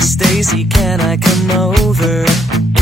Stacy, can I come over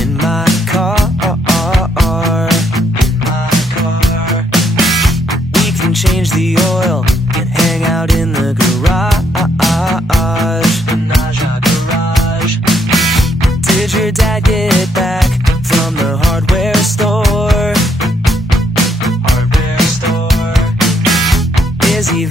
in my car? In my car. We can change the oil and hang out in the garage.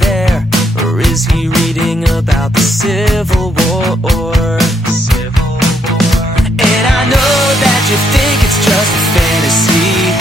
There or is he reading about the Civil War? Civil War. And I know that you think it's just a fantasy.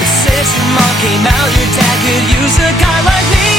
But since your mom came out, your dad could use a guy like me.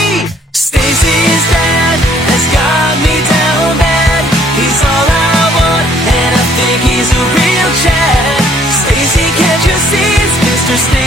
Stacy's dad has got me down bad. He's all I want, and I think he's a real Chad. Stacy, can't you see it's Mr. Stacy's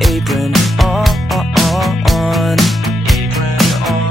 apron on. Apron on.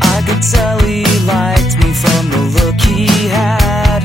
I could tell he liked me from the look he had.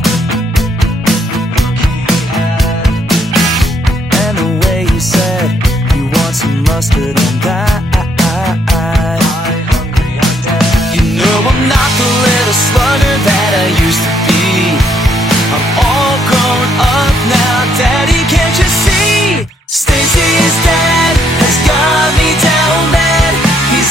And the way he said, You want some mustard on that? You know I'm not the little slugger that I used to be. I'm all grown up now, Daddy. Can't you see? Stay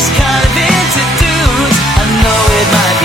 there's carving to do. I know it might.